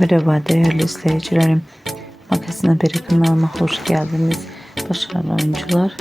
Merhaba değerli izleyicilerim. Magazin Haberi kanalıma hoş geldiniz. Başarılı oyuncular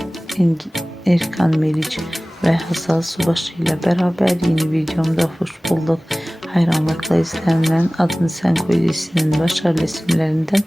Erkan Meriç ve Hazal Subaşı ile beraber yeni videomda hoş bulduk. Hayranlıkla izlenilen Adını Sen Koy dizisinin başarılı isimlerinden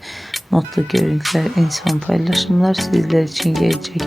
notlu görüntüler, en son paylaşımlar sizler için gelecek.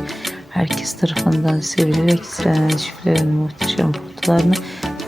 Herkes tarafından sevilerek izlenen çiftlerin muhteşem fotolarını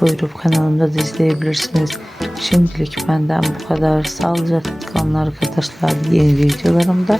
buyurup kanalımda da izleyebilirsiniz. Şimdilik benden bu kadar. Sağlıcakla kalın arkadaşlar. Yeni videolarımda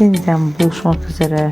yeniden buluşmak üzere.